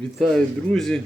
Вітаю, друзі!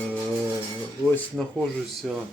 Е, Ось знаходжуся в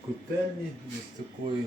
котельні ось такої.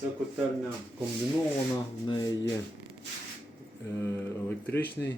Ця котельня комбінована, в неї є е, електричний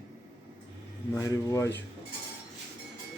нагрівач,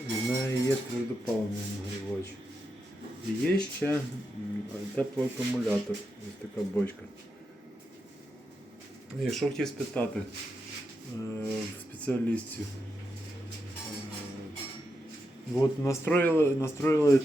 в неї є твердопаливний нагрівач. І є ще теплоакумулятор, ось така бочка. І що хотів спитати спеціалістів. Е, От настроїли, настроїли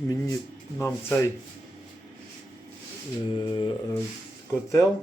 мені нам цей е, котел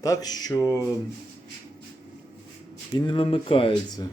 так, що він не вимикається.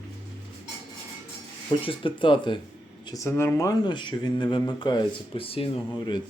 Хочу спитати, чи це нормально, що він не вимикається, постійно горить.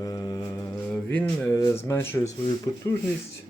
Е, Він е, зменшує свою потужність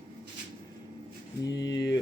і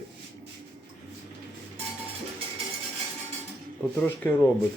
потрошки робить.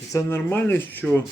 Чи це нормально, що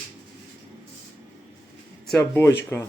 ця бочка,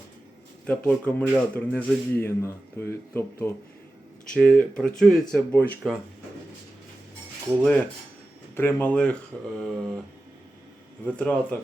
теплоакумулятор не задіяна? Тобто, чи працює ця бочка, коли при малих е, витратах,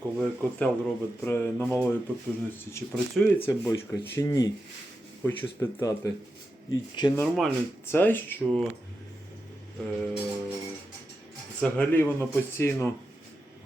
коли котел робить при, на малої потужності, чи працює ця бочка, чи ні? Хочу спитати. І чи нормально це, що е, взагалі воно постійно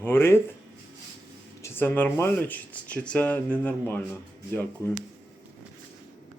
горить? Чи це нормально, чи, чи це ненормально? Дякую.